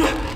了